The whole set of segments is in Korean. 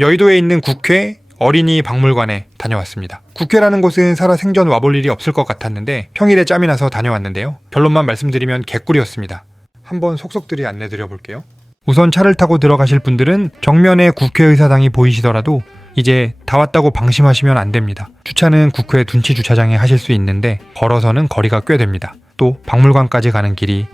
여의도에 있는 국회 어린이 박물관에 다녀왔습니다. 국회라는 곳은 살아 생전 와볼 일이 없을 것 같았는데 평일에 짬이 나서 다녀왔는데요. 결론만 말씀드리면 개꿀이었습니다. 한번 속속들이 안내 드려볼게요. 우선 차를 타고 들어가실 분들은 정면에 국회의사당이 보이시더라도 이제 다 왔다고 방심하시면 안 됩니다. 주차는 국회 둔치 주차장에 하실 수 있는데 걸어서는 거리가 꽤 됩니다. 또 박물관까지 가는 길이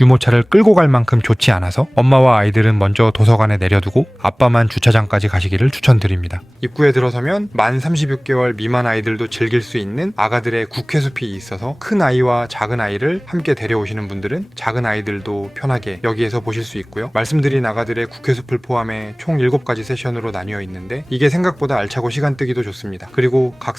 유모차를 끌고 갈 만큼 좋지 않아서 엄마와 아이들은 먼저 도서관에 내려두고 아빠만 주차장까지 가시기를 추천드립니다. 입구에 들어서면 만 36개월 미만 아이들도 즐길 수 있는 아가들의 국회숲이 있어서 큰 아이와 작은 아이를 함께 데려오시는 분들은 작은 아이들도 편하게 여기에서 보실 수 있고요. 말씀드린 아가들의 국회숲을 포함해 총 7가지 세션으로 나뉘어 있는데 이게 생각보다 알차고 시간 뜨기도 좋습니다. 그리고 각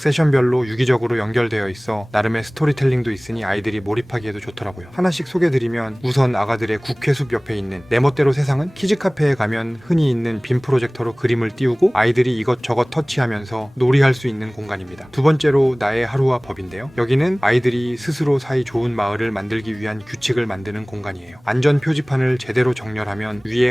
세션별로 유기적으로 연결되어 있어 나름의 스토리텔링도 있으니 아이들이 몰입하기에도 좋더라고요. 하나씩 소개드리면 우선 아가들의 국회 숲 옆에 있는 내 멋대로 세상은 키즈 카페에 가면 흔히 있는 빔 프로젝터로 그림을 띄우고 아이들이 이것저것 터치하면서 놀이할 수 있는 공간입니다. 두 번째로 나의 하루와 법인데요. 여기는 아이들이 스스로 사이 좋은 마을을 만들기 위한 규칙을 만드는 공간이에요. 안전 표지판을 제대로 정렬하면 위에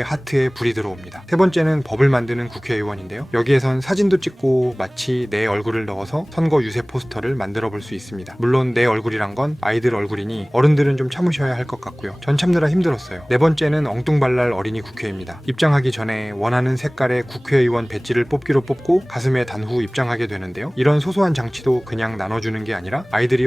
하트에 불이 들어옵니다. 세 번째는 법을 만드는 국회의원인데요. 여기에선 사진도 찍고 마치 내 얼굴을 넣어서 선거 유세 포스터를 만들어 볼 수 있습니다. 물론 내 얼굴이란 건 아이들 얼굴이니 어른 들은 좀 참으셔야 할 것 같고요. 전 참느라 힘들었어요. 네 번째는 엉뚱발랄 어린이 국회입니다. 입장하기 전에 원하는 색깔의 국회의원 배지를 뽑기로 뽑고 가슴에 단후 입장하게 되는데요. 이런 소소한 장치도 그냥 나눠주는 게 아니라 아이들이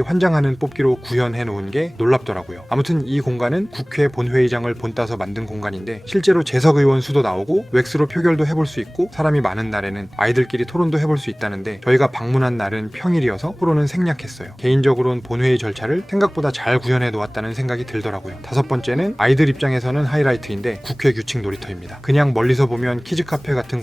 환장하는 뽑기로 구현해 놓은 게 놀랍더라고요. 아무튼 이 공간은 국회 본회의장을 본따서 만든 공간인데 실제로 재석 의원 수도 나오고 웩스로 표결도 해볼 수 있고 사람이 많은 날에는 아이들끼리 토론도 해볼 수 있다는데 저희가 방문한 날은 평일이어서 토론은 생략했어요. 개인적으로는 본회의 절차를 생각보다 잘 구현 해 놓았다는 생각이 들더라고요. 다섯 번째는 아이들 입장에서는 하이라이트인데 국회 규칙 놀이터입니다. 그냥 멀리서 보면 키즈 카페 같은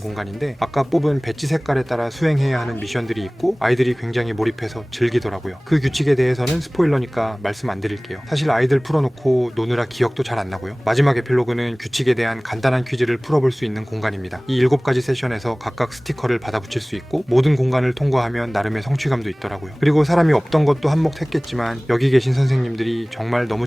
공간인데 아까 뽑은 배지 색깔에 따라 수행해야 하는 미션들이 있고 아이들이 굉장히 몰입해서 즐기더라고요. 그 규칙에 대해서는 스포일러니까 말씀 안 드릴게요. 사실 아이들 풀어놓고 노느라 기억도 잘 안 나고요. 마지막 에필로그는 규칙에 대한 간단한 퀴즈를 풀어볼 수 있는 공간입니다. 이 일곱 가지 세션에서 각각 스티커를 받아 붙일 수 있고 모든 공간을 통과하면 나름의 성취감도 있더라고요. 그리고 사람이 없던 것도 한몫했겠지만 여기 계신 선생님들이 정말 너무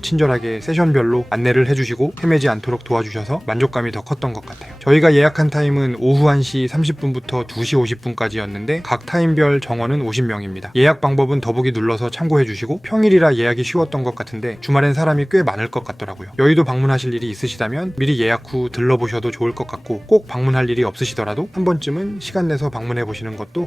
친절하게 세션별로 안내를 해주시고 헤매지 않도록 도와주셔서 만족감이 더 컸던 것 같아요. 저희가 예약한 타임은 오후 1시 30분부터 2시 50분까지였는데 각 타임별 정원은 50명입니다. 예약 방법은 더보기 눌러서 참고해 주시고 평일이라 예약이 쉬웠던 것 같은데 주말엔 사람이 꽤 많을 것 같더라고요. 여의도 방문하실 일이 있으시다면 미리 예약 후 들러보셔도 좋을 것 같고 꼭 방문할 일이 없으시더라도 한 번쯤은 시간 내서 방문해 보시는 것도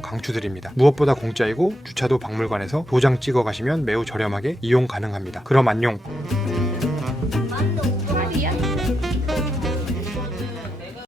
강추드립니다. 무엇보다 공짜이고 주차도 박물관에서 도장 찍어 가시면 매우 저렴하게 이용 가능합니다. 그럼 안녕.